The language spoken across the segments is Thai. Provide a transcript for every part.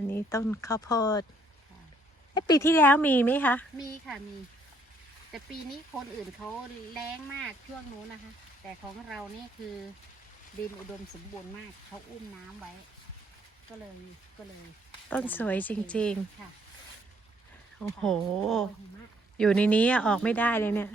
อันนี้ต้นข้าวโพดเอ๊ะปีที่แล้วมีไหมคะ มีค่ะมี แต่ปีนี้คนอื่นเขาแรงมากช่วงนู้นนะคะ แต่ของเรานี่คือดินอุดมสมบูรณ์มากเขาอุ้มน้ำไว้ ก็เลยก็เลยต้นสวยจริงค่ะๆโอ้โหโอ้หิมะอยู่ในนี้อะออกไม่ได้เลยเนี่ย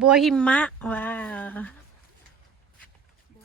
บัวหิมะ ว้าว ดู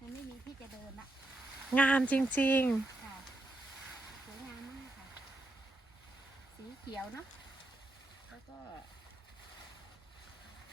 มันไม่มีที่จะเดินละงามจริงค่ะสวยงามมากค่ะ สี เขียวเนาะแล้วก็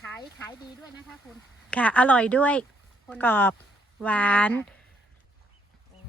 ขายขายดีด้วยนะคะคุณๆค่ะ อร่อยด้วย คนกรอบ หวานโอ้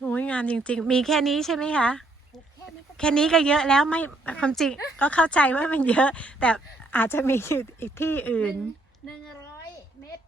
โอ้ยงามจริง ๆ มีแค่นี้ใช่ไหมคะ ปลูกแค่นี้ก็แค่นี้ก็เยอะแล้วไม่ความจริง ก็เข้าใจว่ามันเยอะ แต่อาจจะมีอยู่อีกที่หอื่นึ่น งหนึ่งร้อยเมตร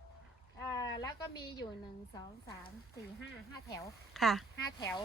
อ่าแล้วก็มีอยู่หนึ่งสองสามสี่ห้าห้าแถวค่ะ ห้าแถว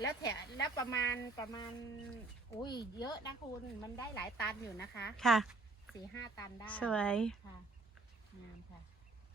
แล้วแถวแล้วประมาณประมาณ อุ้ยเยอะนะคุณ มันได้หลายตันอยู่นะคะ ค่ะ สี่ห้าตันได้สวยค่ะงามค่ะ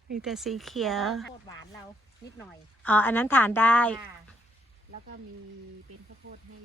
มีแต่สีเขียว ข้าวโพดหวานเรานิดหน่อยอ๋อ อันนั้นทานได้ ค่ะแล้วก็มีเป็นข้าวโพดให้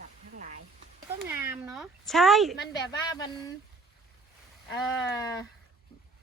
กับทั้งหลาย ก็งามเนาะ ใช่ มันแบบว่ามัน เอ่อ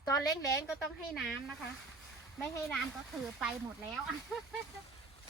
ตอนแรงๆก็ต้องให้น้ำนะคะ ไม่ให้น้ำก็คือไปหมดแล้ว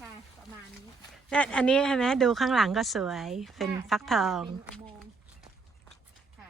ค่ะประมาณนี้และอันนี้เห็นไหมดูข้างหลังก็สวยเป็นค่ะฟักทอง เป็นอุโมงค์ค่ะ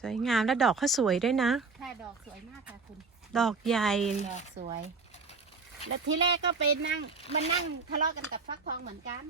สวยงามแล้วดอกเขาสวยด้วยนะ ค่ะดอกสวยมากค่ะคุณ ดอกใหญ่ ดอกสวย แล้วทีแรกก็ไปนั่งมานั่งทะเลาะกันกับฟักทองเหมือนกัน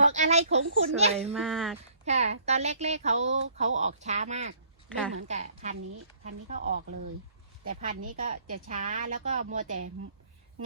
บอกอะไรของคุณสเนี่วย ยมาก ค่ะ ตอนแรกๆเขาเขาออกช้ามากไม่ค่ะ เหมือนกับพันธุ์นี้พันธุ์นี้เขาออกเลย แต่พันธุ์นี้ก็จะช้าแล้วก็มัวแต่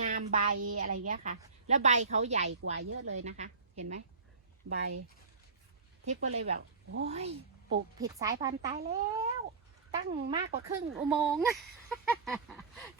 งามใบอะไรเงี้ยค่ะ แล้วใบเขาใหญ่กว่าเยอะเลยนะคะ เห็นไหมใบทิพย์ก็เลยแบบโอ้ยปลูกผิดสายพันธุ์ตายแล้ว ตั้งมากกว่าครึ่งอุโมงค์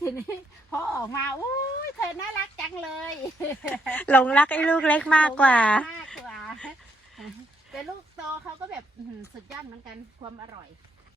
ทีนี้พอออกมาอุ้ยเธอน่ารักจังเลยหลงรักไอ้ลูกเล็กมากกว่า มากกว่าแต่ลูกโตเขาก็แบบอื้อหือสุดยอดเหมือนกันความอร่อย